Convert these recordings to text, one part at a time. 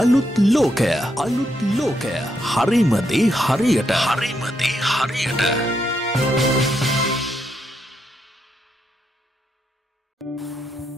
අලුත් ලෝකය අලුත් ලෝකය හරිමදේ හරියට හරිමදේ හරියට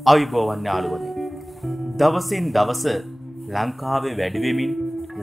අවිබෝවන්න යාළුවනේ. දවසින් දවස ලංකාවේ වැඩිවෙමින්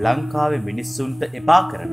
ලංකාවේ මිනිස්සුන්ට එපා කරන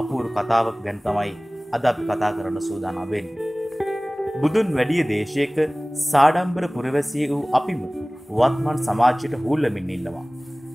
අපූරු කතාවක් ගැන තමයි අද අපි කතා කරන්න සූදානම් වෙන්නේ. බුදුන් වැඩිය දේශයක සාඩම්බර පුරවැසිය වූ අපිම වත්මන් සමාජයට හූල්ලමින් ඉන්නවා.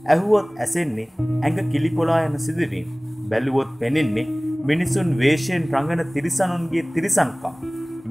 ඇහුවොත් ඇසෙන්නේ ඇඟ කිලිපොලා යන සිදුවීම් බැලුවොත් පෙනෙන්නේ මිනිසුන් වේශයෙන් රඟන තිරිසනුන්ගේ තිරිසන්කම්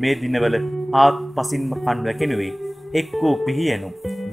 මේ දිනවල ආත් පසින්ම කන් වැකෙනුවේ එක්කෝ පිහියනු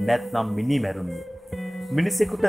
නැත්නම් මිනි මැරුණු. මිනිසෙකුට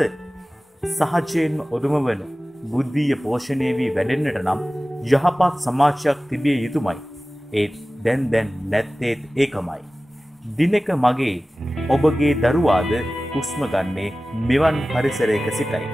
සහජයෙන්ම ඔදුම වන බුද්ධීය පෝෂණය වී වැඩෙන්න්නට නම් යහපත් සමාජයක් තිබිය යුතුමයි. ඒත් දැන් දැන් නැත්තේත් ඒකමයි. දිනෙක මගේ ඔබගේ දරුවාද හුස්ම ගන්නේ මෙවන් පරිසරයක සිටයි.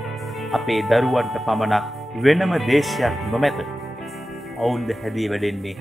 අපේ දරුවන්ට පමණක් වෙනම දේශයක් නොමැත. ඔවුන්ද හැදී වැඩෙන්නේ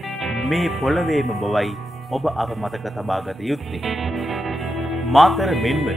මේ පොළවේම බවයි ඔබ අප මතක තබාගත යුත්තේ. මාතර මෙන්ම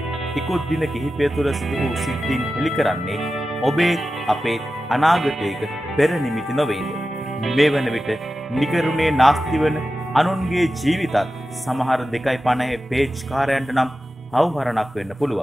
ඉකුත් දින කිහිපය තුළ සිදු වූ සිද්ධීන් හෙළි කරන්නේ ඔබේ අපේ අනාගතයක පෙරනිමිති නොවේද. මේ වන විට නිකරුණේ නාස්තිවන අනුන්ගේ ජීවිතත් සමහර දෙකයි පණහ පේජ්කාරයන්ට නම් හවහරණක් වෙන්න පුළුව.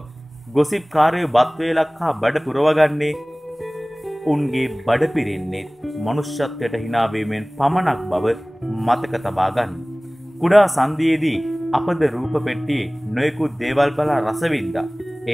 ගොසිප් කාරය බත්වේලක් හා බඩ පුරවගන්නේ උන්ගේ බඩ පිරෙන්නේ මනුෂ්‍යත්වයට හිනාවීමෙන් පමණක් බව මතක තබාගන්න. කුඩා සන්දියේදී අපද රූප පෙට්ටියේ නොයකුත් දේවල් බලා රසවින්ද.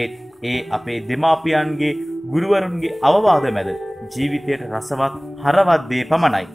ඒත් ඒ අපේ දෙමාපියන්ගේ ගුරුවරුන්ගේ අවවාද මැද ජීවිතයට රසවත් හරවත්දේ පමණයි.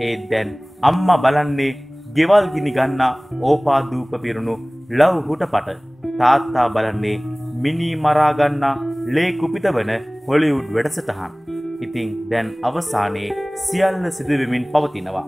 ඒත් දැන් අම්ම බලන්නේ ගෙවල් ගිනි ගන්නා ඕපාදූප පිරුණු ලව් හුටපට තාත්තා බලන්නේ මිනී මරාගන්නා ලේ කුපිත වන හොලිවුඩ් වැඩසටහන්. ඉතිං දැන් අවසානයේ සියල්ල සිදුවමින් පවතිනවා.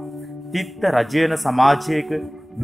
තිත්ත රජයන සමාජයක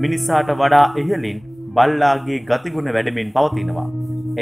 මිනිසාට වඩා ඉහලින් බල්ලාගේ ගතිගුණ වැඩමින් පවතිනවා.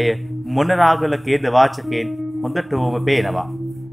එය මොනරාගල කේදවාචකයෙන් හොඳටෝම පේනවා.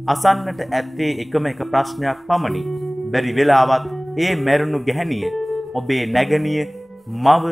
අසන්නට ඇත්තේ එකම එක ප්‍රශ්නයක් පමණි. බැරි වෙලාවත් ඒ මැරුණු ගැහැනිය ඔබේ නැගනිය මව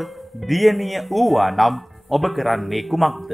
දියනිය වූවා නම් ඔබ කරන්නේ කුමක්ද.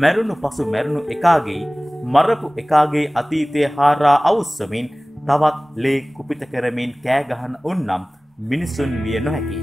මැරුණු පසු මැරුණු එකාගේ මරපු එකාගේ අතීතය හාරා අවුස්සමින් තවත් ලේ කුපිත කරමින් කෑගහන උන්නම් මිනිසුන් විය නොහැකි.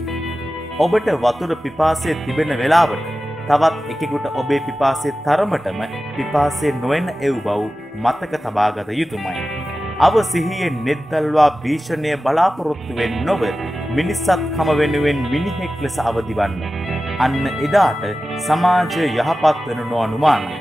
ඔබට වතුර පිපාසය තිබෙන වෙලාවට තවත් එකෙකුට ඔබේ පිපාසේ තරමටම පිපාසේ නොවෙන එව් බව් මතක තබාගත යුතුමයි. අව සිහියෙන් නෙද්දල්වා භීෂණය බලාපොරොත්තුවෙන් නොව මිනිස්සත් කම වෙනුවෙන් මිනිහෙක් ලෙස අවදිවන්න. අන්න එදාට සමාජය යහපත් වන නොඅනුමානයි.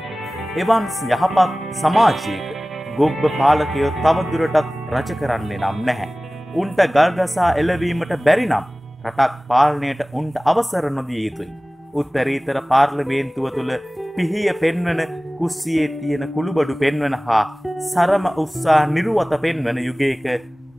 එවන් යහපත් සමාජයක ගොබ්බ පාලකයෝ තවදුරටත් රජ කරන්නේ නම් නැහැ. උන්ට ගල්ගසා එලවීමට බැරිනම් රටක් පාලනයට උන්ට අවසර නොදිය යුතුයි. උත්තරීතර පාර්ලමේන්තුව තුළ පිහිය පෙන්වන කුස්සියේ තියෙන කුළුබඩු පෙන්වන හා සරම උත්සා නිරුවත පෙන්වන යුගයක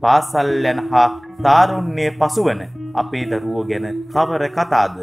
පාසල් යන හා තාරුන්නේ පසුවන අපේ දරුවෝ ගැන කවර කතාද.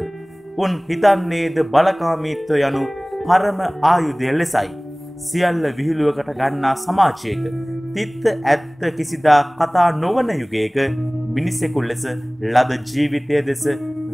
උන් හිතන්නේද බලකාමීත්ව යනු පරම ආයුදය ලෙසයි. සියල්ල විහිළුවකට ගන්නා සමාජයක තිත්ත ඇත්ත කිසිදා කතා නොවන යුගයක මිනිස්සෙකු ලෙස ලද ජීවිතය දෙස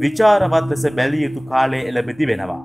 විචාරවත් ලෙස බැලිය යුතු කාලය එළබෙති වෙනවා.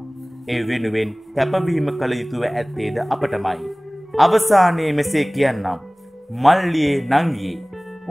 ඒ වෙනුවෙන් කැපවීම කළ යුතුව ඇත්තේද අපටමයි. අවසානයේ මෙසේ කියන්නම්. මල්ලියේ නංගියේ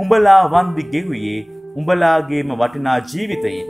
උඹලා වන්දි ගෙවුයේ උඹලාගේම වටිනා ජීවිතයෙන්.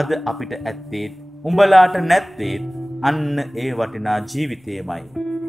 අද අපිට ඇත්තේත් උඹලාට නැත්තේත් අන්න ඒ වටිනා ජීවිතයමයි.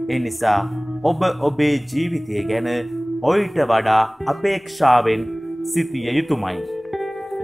ඒ නිසා ඔබ ඔබේ ජීවිතය ගැන ඔයිට වඩා අපේක්ෂාවෙන් සිතිය යුතුමයි.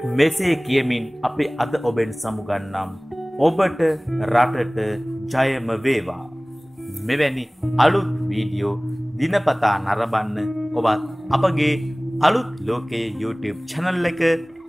මෙසේ කියමින් අපි අද ඔබෙන් සමුගන්නම් ඔබට රටට ජයම වේවා. මෙවැනි අලුත් වීඩියෝ දිනපතා නරබන්න ඔබත් අපගේ අලුත් ලෝකයේ YouTube චැනල් එක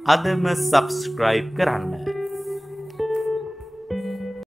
අදම සබස්ක්‍රයිබ් කරන්න.